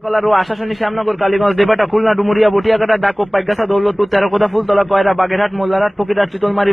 কলার ও আশাশনী শ্যামনগর ডাকো পাইগাছা, দৌলতপুর, তেরোকোদা, ফুলতলা, কয়রা, বাগেরহাট, মোল্লারহাট, ফকিরহাট, চিতলমারি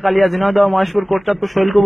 কালিয়া, ঝিনাইদহ, মহেশপুর, কোটচাঁদপুর শৈলকু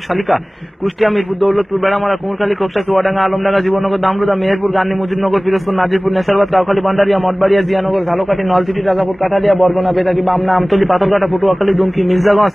শালিকা, কুষ্টিয়া, মিরপুর, দৌলতপুর, বেড়ামারা, কুমুরখালী, খোকসা, চুয়াডাঙ্গা, আলমডাঙ্গা জীবনগর দামরুদা, মেহেরপুর, গান্ধী, মুজিবনগর, পিরোজপুর, নাজিরপুর নেসারবাদ কাউখালী, ভান্ডারিয়া, মঠবাড়িয়া, জিয়ানগর, ঝালকাঠি নলচিটি রাজাপুর, কাঠালিয়া, বরগনা বেতাকি বামনা, আমতলি, পাথরঘাটা, পটুয়াখালী, দুমকি, মির্জাগঞ্জ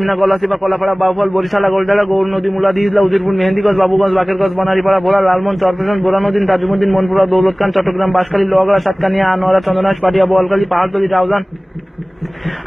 দশমিনা বা কলাপাড়া, বাউফল, বরিশালা গোলডালা গৌর নদী মুলাদি ইসলা উজিরপুর মেহেন্দিগঞ্জ বাবুগঞ্জ বাকেরগঞ্জ বনারীপাড়া, ভোলা লালমন চরপেশন বোরানুদ্দিন তাজুমুদ্দিন, মনপুরা দৌলতখান চট্টগ্রাম, বাঁশখালী লোহাগড়া সাতকানিয়া, আনোয়ারা চন্দনাশ পাটিয়া, বোয়ালখালী, পাহাড়তলি, রাউজান।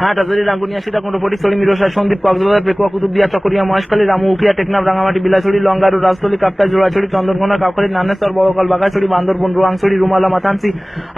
হাট হাজারি রাঙ্গুনিয়া সীতাকুণ্ড ফটিকছড়ি মিরসা সন্দীপ কক্সবাজার, পেকুয়া, কুতুবদিয়া, চকরিয়া, মহেশখালী, রামু উকিয়া টেকনাফ, রাঙামাটি বিলাছড়ি লঙ্গারু, রাজতলি, কাপ্তাই জোড়াছড়ি চন্দনকোনা, কাউখালী নানেশ্বর বড়কাল বাগাছড়ি বান্দরবন, রোয়াংছড়ি, রুমালা, মাথানসি,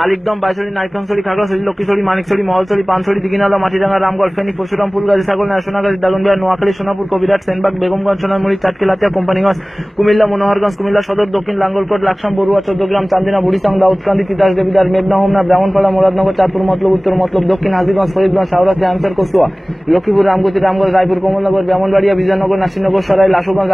আলিকদম, বাইছড়ি নাইকংছড়ি খাগড়াছড়ি, লক্ষ্মীছড়ি, মানিকছড়ি, মহলছড়ি, পানছড়ি, দিঘিনালা মাটিরাঙ্গা রামগড়, ফেনী পরশুরাম ফুলগাজী ছাগল সোনাগাজী দাগনবিহার নোয়াখালী, সোনাপুর, কবিরাট, সেনবাগ, বেগমগঞ্জ সোনামুড়ি চাটকিলাতিয়া কোম্পানিগঞ্জ, কুমিল্লা, মনোহরগঞ্জ, কুমিল্লা সদর, দক্ষিণ লাঙ্গলকোট, লাকসাম, বড়ুয়া, চৌদ্দগ্রাম, চান্দিনা, বুড়িসাং, দাউদকান্দি, তিতাস দেবিদার মেঘনা, হোমনা, ব্রাহ্মণপাড়া, মুরাদনগর, চাঁদপুর, মতলব, উত্তর মতলব, দক্ষিণ হাজিগঞ্জ, ফরিদগঞ্জ শাহরা শ্যামসর কসুয়া লক্ষ্মীপুর, রামগতি রামগঞ্জ রায়পুর, কমলনগর ব্রাহ্মণবাড়িয়া বিজয়নগর, নাসিরনগর, সরাই লাশুগঞ্জ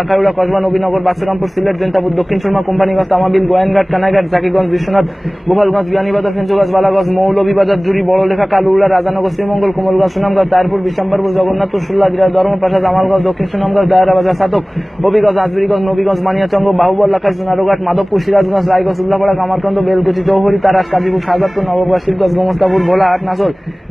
আখাউড়া কসবা, নবীনগর বাসুরামপুর সিলেট, জেন্তাপুর, দক্ষিণ সুরমা, কোম্পানিগঞ্জ, তামাবিল, গোয়েনঘাট কানাঘাট জাকিগঞ্জ, বিশ্বনাথ, গোপালগঞ্জ, বিয়ানীবাজার, ফেঞ্চুগঞ্জ, বালাগঞ্জ, মৌলভীবাজার, জুড়ি, বড়লেখা কালুড়া রাজানগর, শ্রীমঙ্গল কোমলগঞ্জ সুনামগঞ্জ তারপুর বিশম্বরপুর, জগন্নাথপুর দিরা ধর্মপাশা জামালগঞ্জ, দক্ষিণ সুনামগঞ্জ দায়রাবাজার, সাতক হবিগঞ্জ আজমিরিগঞ্জ নবীগঞ্জ, মানিয়াচঙ্গ, বাহুবল লাখাই সোনারঘাট মাধবপুর, সিরাজগঞ্জ, রায়গঞ্জ, উল্লাপাড়া কামারকন্দ বেলকুচি, চৌহরি, তারাস, কাজীপুর, শাহজাদপুর নবগঞ্জ শিবগঞ্জ গোমস্তাপুর ভোলাহাট নাসল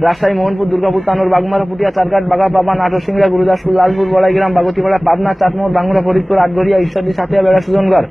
রাজশাহী, মোহনপুর দুর্গাপুর তানোর বাগমারা পুটিয়া, চারঘাট বাগা পাবা নাটোর সিংড়া গুরুদাসপুর, লালপুর, বড়াইগ্রাম, বাগতিপাড়া, পাবনা, চাটমোহর বাংলা ফরিদপুর আটঘরিয়া ঈশ্বরদী সাথিয়া বেড়া, সুজনগড়।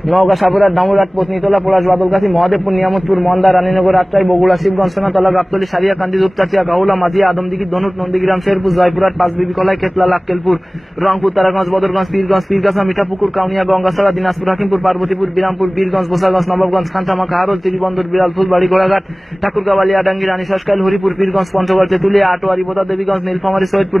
নওগাঁ, সাপুরার দামুরাট পত্নীতলা, পলাশ, বাদলগাছি, মহাদেবপুর, নিয়ামতপুর, মন্দা, রানীনগর আটটাই বগুড়া, শিবগঞ্জ সোনাতলা গাবতলি, সারিয়া, কান্দি ধূপচাচিয়া গাহুলা মাঝিয়া, আদমদিঘি ধনুক নন্দীগ্রাম, শেরপুর, জয়পুরহাট, পাঁচবিবি, কলাই, কেতলা, লাক্কেলপুর, রংপুর, তারাগঞ্জ, বদরগঞ্জ, পীরগঞ্জ, পীরগাছা, মিঠাপুকুর, কাউনিয়া, গঙ্গাছড়া, দিনাজপুর, হাকিমপুর, পার্বতীপুর, বিরামপুর, বীরগঞ্জ বোসাগঞ্জ নবাবগঞ্জ খানসামাখা হারল, তিরিবন্দর বিড়াল ফুলবাড়ি ঘোড়াঘাট ঠাকুরগাওয়ালি আডাঙ্গি রানী সসকাইল হরিপুর, পীরগঞ্জ পঞ্চগড় তেতুলিয়া আটোয়ারি, বোদা, দেবীগঞ্জ, নীলফামারী, সৈয়দপুর,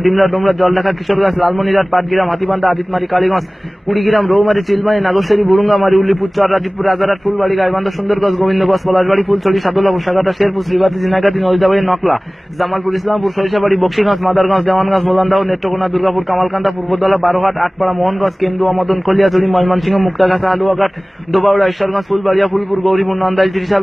ডিমলা ডোমরা জলঢাকা, কিশোরগঞ্জ, লালমনিরহাট, পাটগ্রাম, হাতিবান্ধা আদিতমারি কালীগঞ্জ, কুড়িগ্রাম, রৌমারি, চিলমারি নাগেশ্বরী বুরুঙ্গামারি উল্লিপুর, চর, রাজীবপুর, রাজারহাট, ফুলবাড়ি, গাইবান্ধা, সুন্দরগঞ্জ, গোবিন্দগঞ্জ, পলাশবাড়ি, ফুলছড়ি সাদুল্লাহ সাগাটা, শেরপুর, শ্রীবাতি জিনাগাতি নলিদাবাড়ি নকলা, জামালপুর, ইসলামপুর, সরিষাবাড়ি, বক্সিগঞ্জ, মাদারগঞ্জ, দেওয়ানগঞ্জ মোলান্দাহ নেত্রকোনা, দুর্গাপুর, কামালকান্দা, পূর্বদলা, বারোহাট, আটপাড়া, মোহনগঞ্জ, কেন্দুয়া, মদন কলিয়াচড়ি ময়মনসিংহ, মুক্তাঘাটা, হালুয়াঘাট দোবাউড়া ঈশ্বরগঞ্জ, ফুলবাড়িয়া, ফুলপুর, গৌরীপুর, নন্দাইল, ত্রিশাল,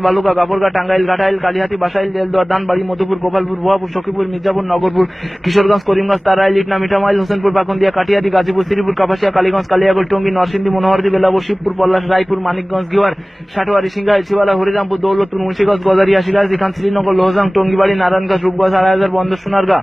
বালুকা গাপরগা টাঙ্গাইল, ঘাটাইল, কালিহাতি, বাসাইল দেলদুয়ার ধানবাড়ি মধুপুর, গোপালপুর ভুয়াপুর সখীপুর, মির্জাপুর, নগরপুর, কিশোরগঞ্জ, করিমগঞ্জ তারাইল ইটনা মিঠামাইল হোসেনপুর পাকুন্দিয়া কাটিয়াদি গাজীপুর, শ্রীপুর, কাপাসিয়া, কালীগঞ্জ কালিয়াগড় টঙ্গী, নরসিংদী, মনোহরদী, বেলাবর, শিবপুর পল্লাশ রায়পুর, মানিকগঞ্জ, গিওয়ার, সাটোয়ারি সিংহাই শিবালা, হরিরামপুর, দৌলতপুর, মুন্সিগঞ্জ, গজারিয়া, সিরাজ খান শ্রীনগর, লোহজাং, টঙ্গিবাড়ি, নারায়ণগঞ্জ, রূপগঞ্জ আড়াই হাজার বন্দর, সোনারগা,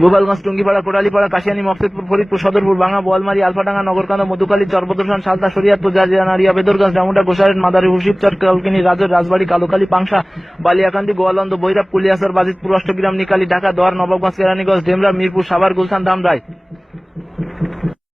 গোপালগঞ্জ, টুঙ্গিপাড়া, কোটালীপাড়া, কাশিয়ানি, মকসেদপুর, ফরিদপুর, সদরপুর বাঙা বোয়ালমারি, আলফাডাঙ্গা, নগরকান্দা মধুকালী চরপদর্শন সালতা শরিয়াতপুর জাজিয়ানারিয়া বেদরগঞ্জ ডামুডা গোসারেট মাদারি হুসিবচর কালকিনি, রাজর, রাজবাড়ি কালুকালী পাংশা, বালিয়াকান্দি, গোয়ালন্দ, বৈরাব, কুলিয়াসর, বাজিতপুর অষ্টগ্রাম নিকালি ঢাকা দোয়ার নবাবগঞ্জ কেরানীগঞ্জ ডেমরা মিরপুর সাভার গুলশান ধামরাই